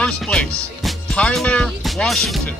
First place, Tyler Washington.